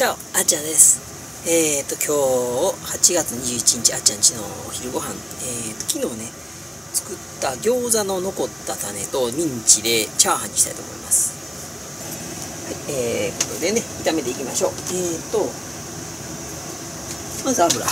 チャオあちゃんです。えっ、ー、と今日8月21日あちゃんちのお昼ご飯。えっ、ー、と昨日ね作った餃子の残った種とミンチでチャーハンにしたいと思います。はいえー、ことでね炒めていきましょう。えっ、ー、とまず油。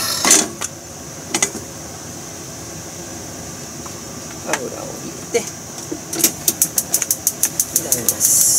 油を入れて炒めます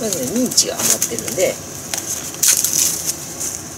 まずねミンチが余ってるんで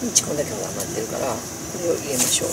ミンチこんだけ余ってるからこれを入れましょう。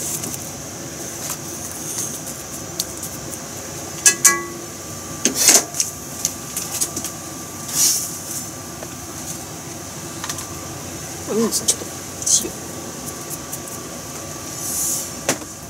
ミンチちょっと塩。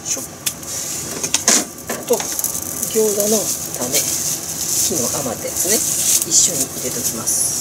しょと餃子の種木の余ったやつね。一緒に入れときます。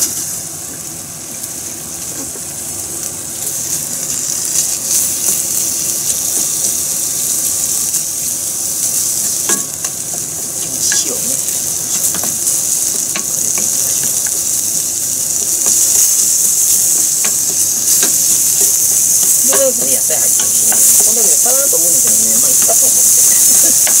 程よくね、野菜入ってるしね、こんだけで足らっと思うんですけどね、まあ、いったと思って。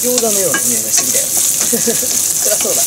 餃子のような匂いがしてきたよそりゃそうだ。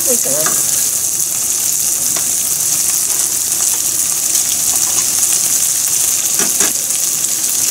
もういいかな。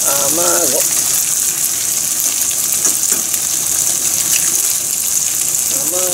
卵。卵。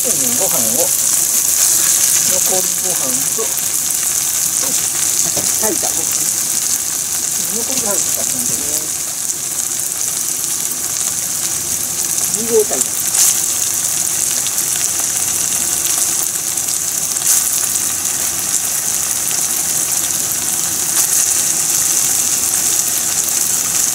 とご飯を。残りご飯と。炊いた僕残りが入ったんでね。2合炊い。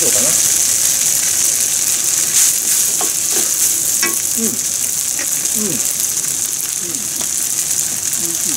た感じどうかな。うん。うん。うん。おいしい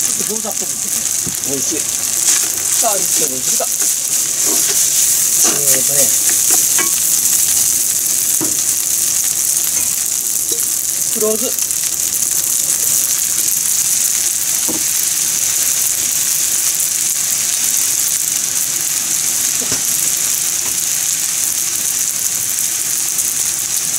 ちょっと餃子っぽくてね美味しいさあ味付けできるかえーとね黒酢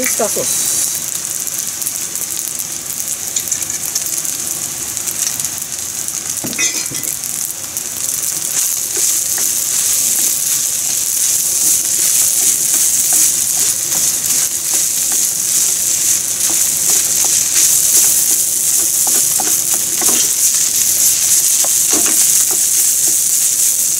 ウスターソース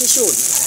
で醤油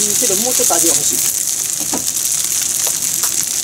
いいけどもうちょっと味が欲しい。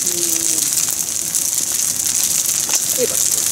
うん。ペーパーちょっと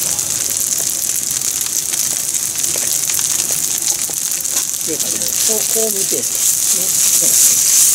ペーパーじゃないこう香味ペーストね。そうですね。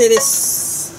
成です。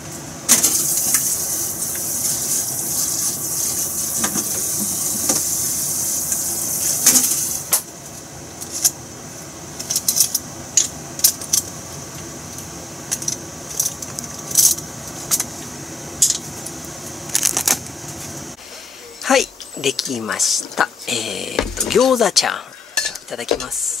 はいできました。えー、と餃子チャーハンいただきます。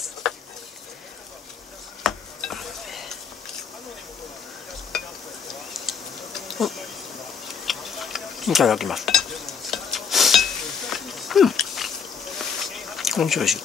いただきます。うん。美味しいし。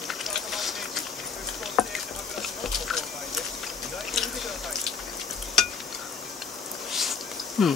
うん。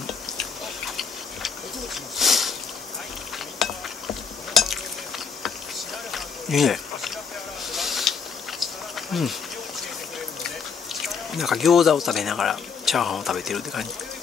いいね。うん。なんか餃子を食べながらチャーハンを食べてるって感じ。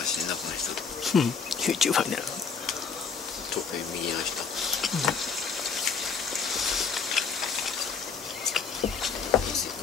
みたいなこの人うん。いな特に右の人、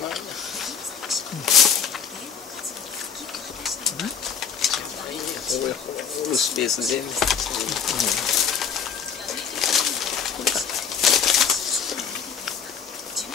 まあおやおるスペース全部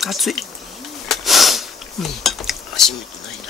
熱い足元ないな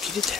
切れてる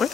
あれ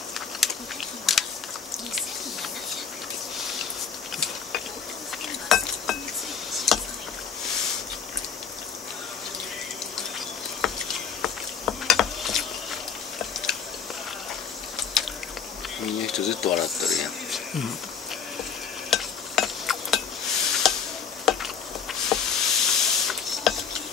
右の人ずっと笑っとるやん。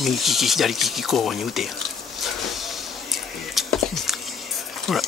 右利き左利き交互に打てや。ほら。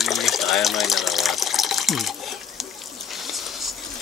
右の人謝りながら笑っ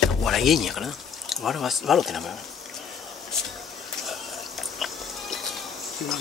てお笑い芸人やからな。笑わす笑うって名前や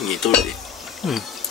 見とるでうん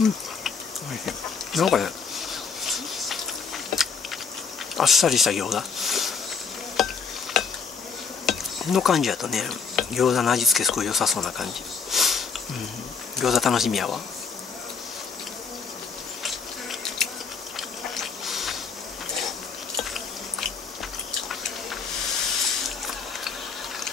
うん、おいしい。なんかね、あっさりした餃子。の感じやとね、餃子の味付けすごい良さそうな感じ。うん、餃子楽しみやわ。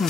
うん。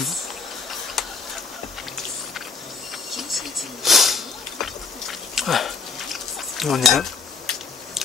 もうね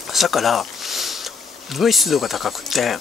朝からすごい湿度が高くて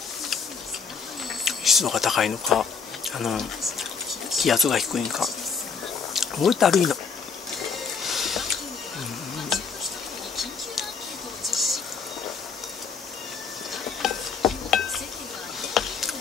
湿度が高いのかあの気圧が低いのかすごいだるいの、うん。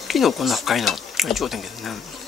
昨日こんな深いの一応てんけどね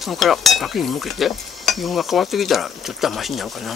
そのから秋に向けて気温が変わってきたらちょっとはマシになるかな。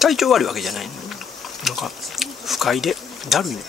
体調悪いわけじゃないの。なんか不快でだるいの。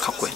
かっこいい。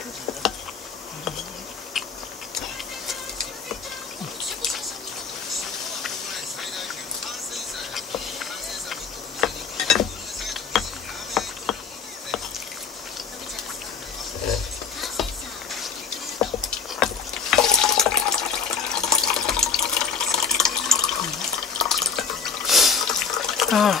なあ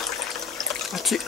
あ暑い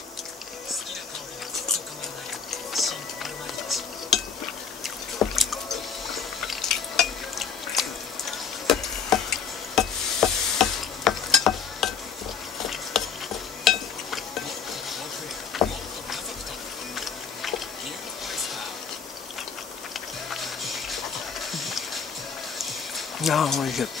ああおいしい。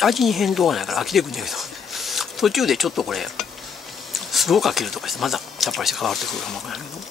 味に変動がないから飽きてくるんだけど途中でちょっとこれ酢をかけるとかしてまたさっぱりして変わってくるかもわからないけど、うん。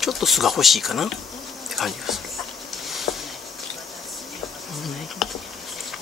ちょっと酢が欲しいかな。って感じがする、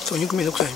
そう肉めんどくさい。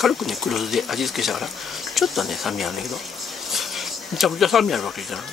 軽くね黒酢で味付けしたからちょっとね酸味あるんだけど。めちゃくちゃ酸味あるわけじゃない。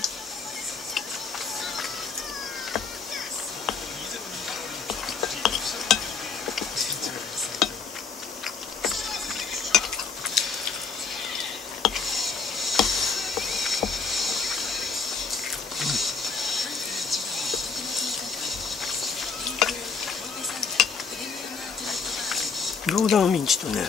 餃子のミンチとね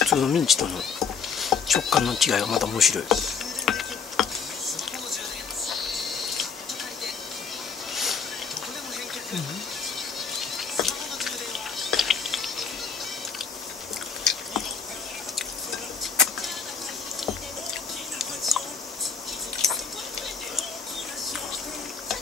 普通のミンチとの食感の違いがまた面白い。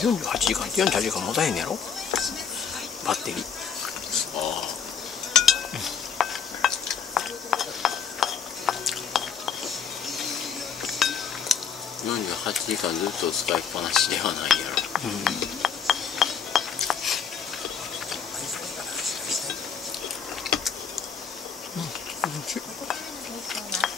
48時間って48時間持たへんやろ？バッテリーあ8時間ずっと使いっぱなしではないやろ。う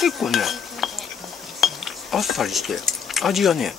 結構ねあっさりして味がね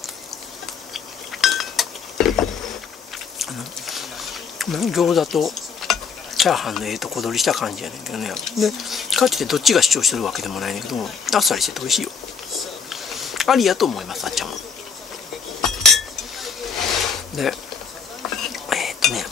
餃子とチャーハンのええとこ取りした感じやねんけどね。でかつてどっちが主張してるわけでもないねんけどあっさりしてて美味しいよ。ありやと思いますあっちゃんも。でえーっとね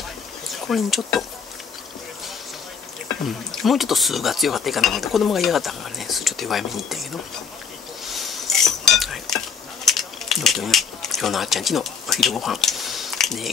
これにちょっとうん、もうちょっと酢が強かったらいいかなと思って子供が嫌がったからね酢ちょっと弱めにいったんやけど。はい。ということでね今日のあっちゃんちのお昼ご飯。ね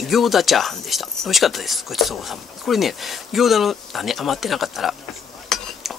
餃子チャーハンでした。美味しかったです。ごちそうさま。これね餃子の種余ってなかったら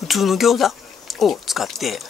普通の餃子を使って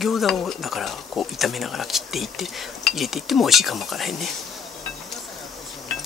餃子をだからこう炒めながら切っていって入れていっても美味しいかもわからへんね。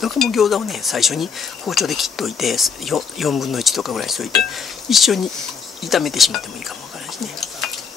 僕も餃子をね最初に包丁で切っといて 4, 4分の1とかぐらいしといて一緒に炒めてしまってもいいかもわからないしね。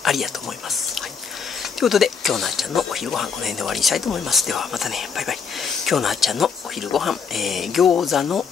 ありやと思います、はい、ということで今日のあっちゃんのお昼ご飯この辺で終わりにしたいと思います。ではまたね。バイバイ。今日のあっちゃんのお昼ご飯、えー、餃子の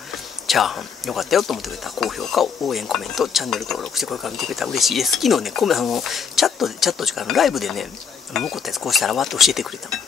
チャーハンよかったよと思ってくれた高評価を応援コメントチャンネル登録してこれから見てくれたら嬉しいです。昨日ねコメあのチャットでチャットからのライブでね残ったやつこうしたらわって教えてくれた。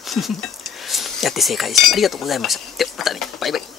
やって正解でしたありがとうございました。ではまたねバイバイ